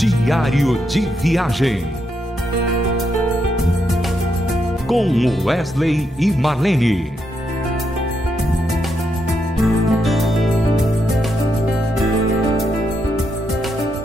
Diário de Viagem. Com Wesley e Marlene.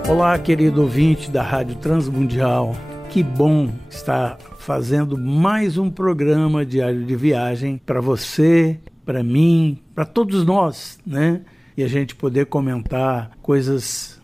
Olá, querido ouvinte da Rádio Transmundial. Que bom estar fazendo mais um programa diário de viagem para você, para mim, para todos nós, né? E a gente poder comentar coisas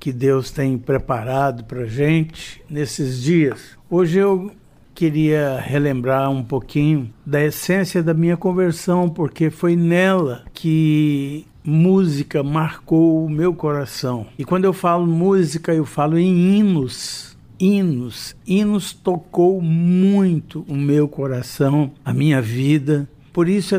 que Deus tem preparado para gente nesses dias. Hoje eu queria relembrar um pouquinho da essência da minha conversão, porque foi nela que música marcou o meu coração. E quando eu falo música, eu falo em hinos. Hinos, hinos tocou muito o meu coração, a minha vida. Por isso é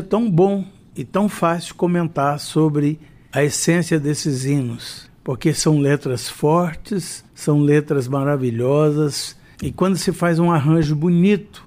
tão bom e tão fácil comentar sobre a essência desses hinos porque são letras fortes, são letras maravilhosas. E quando se faz um arranjo bonito,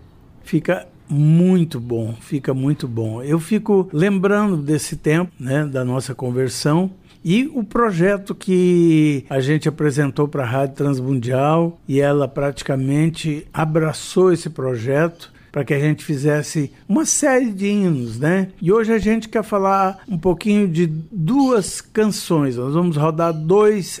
fica muito bom, fica muito bom. Eu fico lembrando desse tempo, né, da nossa conversão e o projeto que a gente apresentou para a Rádio Transmundial. E ela praticamente abraçou esse projeto para que a gente fizesse uma série de hinos, né? E hoje a gente quer falar um pouquinho de duas canções. Nós vamos rodar dois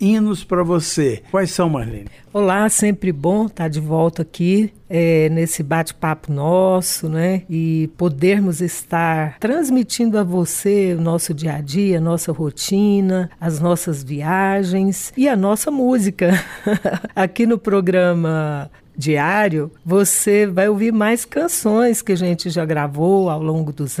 hinos para você. Quais são, Marlene? Olá, sempre bom estar de volta aqui é, nesse bate-papo nosso, né? E podermos estar transmitindo a você o nosso dia a dia, a nossa rotina, as nossas viagens e a nossa música. aqui no programa diário, você vai ouvir mais canções que a gente já gravou ao longo dos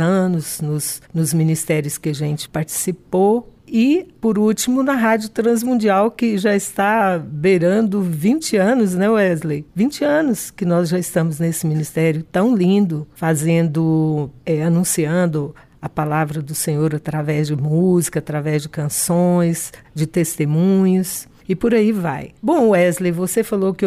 anos, nos, nos ministérios que a gente participou. E, por último, na Rádio Transmundial, que já está beirando 20 anos, né, Wesley? 20 anos que nós já estamos nesse ministério tão lindo, fazendo, é, anunciando a palavra do Senhor através de música, através de canções, de testemunhos e por aí vai. Bom, Wesley, você falou que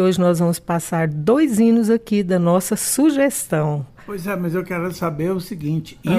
hoje nós vamos passar dois hinos aqui da nossa sugestão. Pois é, mas eu quero saber o seguinte: ah.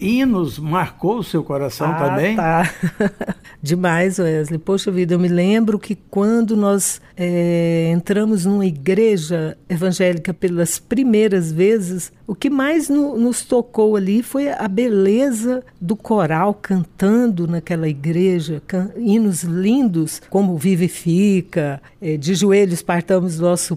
Hino, hinos marcou o seu coração ah, também? Tá. Demais, Wesley. Poxa vida, eu me lembro que quando nós é, entramos numa igreja evangélica pelas primeiras vezes, o que mais no, nos tocou ali foi a beleza do coral cantando naquela igreja, can, hinos lindos, como Vivifica, é, De Joelhos Partamos Nosso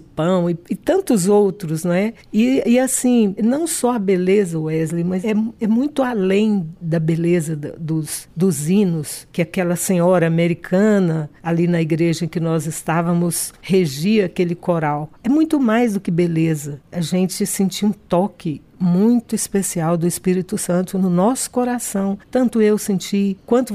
Pão e, e tantos outros, né? E, e, assim, não só a beleza, Wesley, mas é, é muito além da beleza dos, dos hinos que aquela senhora americana ali na igreja em que nós estávamos regia aquele coral. É muito mais do que beleza. A gente sentiu um toque muito especial do Espírito Santo no nosso coração. Tanto eu senti quanto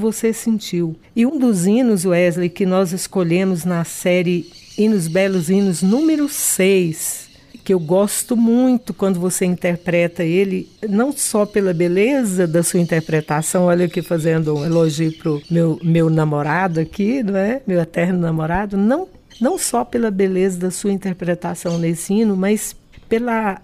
você sentiu. E um dos hinos, Wesley, que nós escolhemos na série Hinos Belos Hinos número 6, que eu gosto muito quando você interpreta ele, não só pela beleza da sua interpretação, olha aqui fazendo um elogio pro meu, meu namorado aqui, não é? Meu eterno namorado, não, não só pela beleza da sua interpretação nesse hino, mas pela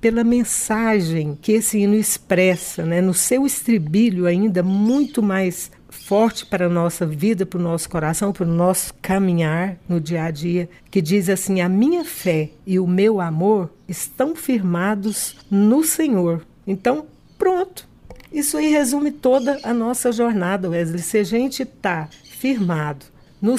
pela mensagem que esse hino expressa, né? no seu estribilho ainda muito mais forte para a nossa vida, para o nosso coração, para o nosso caminhar no dia a dia, que diz assim: A minha fé e o meu amor estão firmados no Senhor. Então, pronto. Isso aí resume toda a nossa jornada, Wesley. Se a gente está firmado no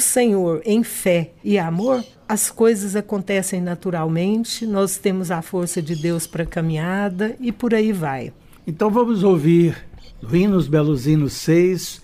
Senhor em fé e amor, as coisas acontecem naturalmente, nós temos a força de Deus para a caminhada e por aí vai. Então vamos ouvir Hinos Belos Hinos 6,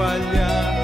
παλιά.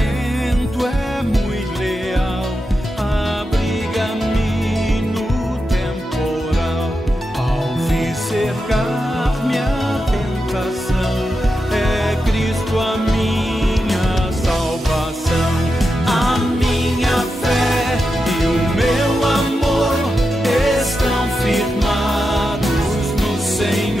Senhor.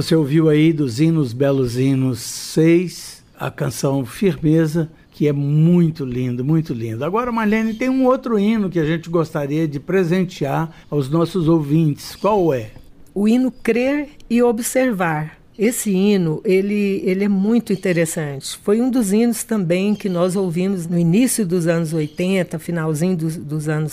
Você ouviu aí dos hinos Belos Hinos 6, a canção Firmeza, que é muito lindo, muito lindo. Agora, Marlene, tem um outro hino que a gente gostaria de presentear aos nossos ouvintes. Qual é? O hino Crer e Observar. Esse hino, ele, ele é muito interessante. Foi um dos hinos também que nós ouvimos no início dos anos 80, finalzinho dos, dos anos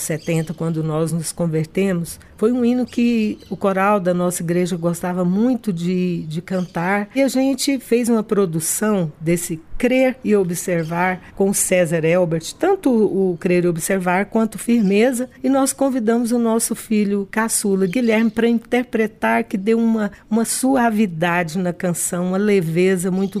70, quando nós nos convertemos. Foi um hino que o coral da nossa igreja gostava muito de, de cantar. E a gente fez uma produção desse Crer e Observar com César Elbert, tanto o Crer e Observar quanto Firmeza, e nós convidamos o nosso filho caçula, Guilherme, para interpretar, que deu uma, uma suavidade na canção, uma leveza muito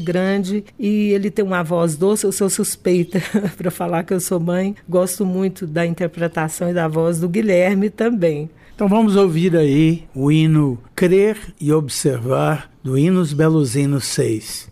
grande, e ele tem uma voz doce, eu sou suspeita para falar que eu sou mãe, gosto muito da interpretação e da voz do Guilherme também. Então vamos ouvir aí o hino Crer e Observar do Hinos Beluzino 6.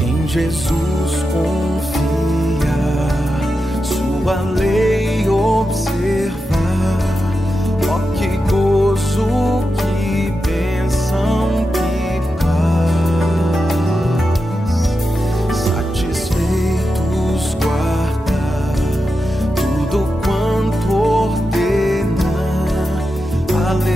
Em Jesus confia, sua lei observa terra. Oh, que gozo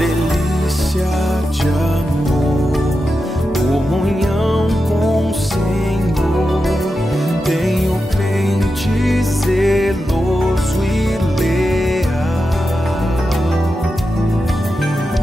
delícia de amor, comunhão com o Senhor. Tenho crente zeloso e leal.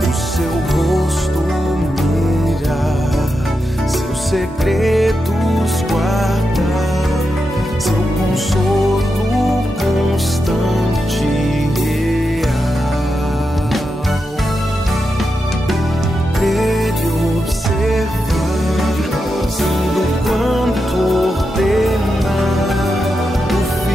O seu rosto mira, seu segredo.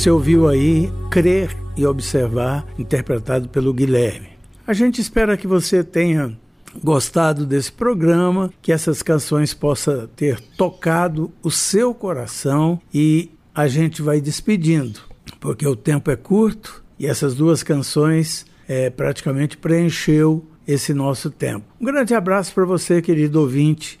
Você ouviu aí Crer e Observar, interpretado pelo Guilherme. A gente espera que você tenha gostado desse programa, que essas canções possam ter tocado o seu coração e a gente vai despedindo, porque o tempo é curto e essas duas canções é, praticamente preencheu esse nosso tempo. Um grande abraço para você, querido ouvinte,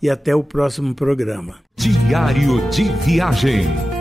e até o próximo programa. Diário de Viagem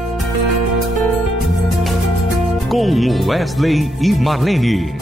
com Wesley e Marlene.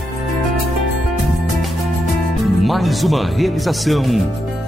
Mais uma realização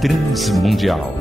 transmundial.